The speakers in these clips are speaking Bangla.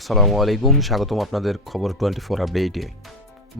আসসালামু আলাইকুম, স্বাগতম আপনাদের খবর টোয়েন্টি ফোর আপডেটে।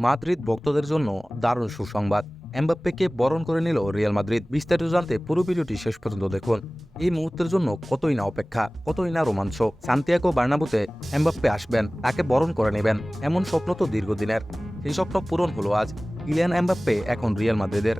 মাদ্রিদ ভক্তদের জন্য দারুণ সুসংবাদ। এমবাপ্পেকে বরণ করে নিল রিয়াল মাদ্রিদ। বিস্তারিত জানতে পুরো ভিডিওটি শেষ পর্যন্ত দেখুন। এই মুহূর্তের জন্য কতই না অপেক্ষা, কতই না রোমাঞ্চ। সান্তিয়াগো বার্নাবুতে এমবাপ্পে আসবেন, তাকে বরণ করে নেবেন, এমন স্বপ্ন তো দীর্ঘদিনের। সেই স্বপ্ন পূরণ হলো আজ। ইলিয়ান এমবাপ্পে এখন রিয়াল মাদ্রিদের।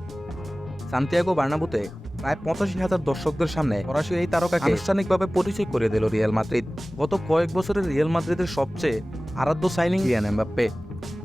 সান্তিয়াগো বার্নাবুতে প্রায় পঁচাশি হাজার দর্শকদের সামনে ফরাসি এই তারকাকে আনুষ্ঠানিকভাবে পরিচয় করে দিল রিয়াল মাদ্রিদ। গত কয়েক বছরের রিয়াল মাদ্রিদের সবচেয়ে আরাধ্য সাইনিং রিয়ান এমবাপ্পে।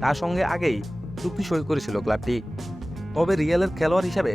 তার সঙ্গে আগেই চুক্তি সই করেছিল ক্লাবটি। তবে রিয়ালের খেলোয়াড় হিসাবে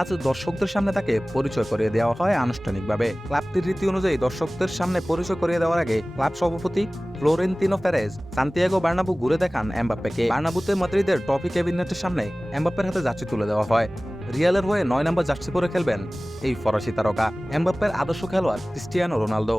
আজ দর্শকদের সামনে তাকে পরিচয় করিয়ে দেওয়া হয় আনুষ্ঠানিকভাবে। ক্লাবটির রীতি অনুযায়ী দর্শকদের সামনে পরিচয় করিয়ে দেওয়ার আগে ক্লাব সভাপতি ফ্লোরেন্তিনো ফেরেজ সান্তিয়াগো বার্নাবু ঘুরে দেখান এমবাপ্পেকে। বার্নাবুতে মাদ্রিদের ট্রফি ক্যাবিনেটের সামনে এমবাপ্পের হাতে যাত্রী তুলে দেওয়া হয়। রিয়ালের হয়ে নয় নম্বর জার্সি পরে খেলবেন এই ফরাসি তারকা এমবাপ্পের আদর্শ খেলোয়াড় ক্রিস্টিয়ানো রোনালদো।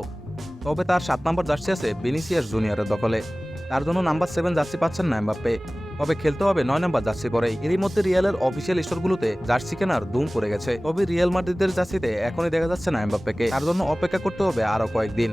তবে তার সাত নম্বর জার্সি আছে বেনিসিয়াস জুনিয়রের দখলে। তার জন্য নাম্বার সেভেন জার্সি পাচ্ছেন না এমবাপ্পে। তবে খেলতে হবে নয় নম্বর জার্সি পরেই। এরই মধ্যে রিয়ালের অফিসিয়াল স্টোরগুলোতে জার্সি কেনার দুম পড়ে গেছে। তবে রিয়াল মাদ্রিদের জার্সিতে এখনই দেখা যাচ্ছে না এমবাপ্পেকে। তার জন্য অপেক্ষা করতে হবে আরও কয়েকদিন।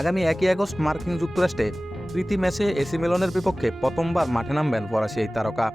আগামী একই আগস্ট মার্কিন যুক্তরাষ্ট্রে প্রীতি ম্যাচে এসি মিলনের বিপক্ষে প্রথমবার মাঠে নামবেন ফরাসি এই তারকা।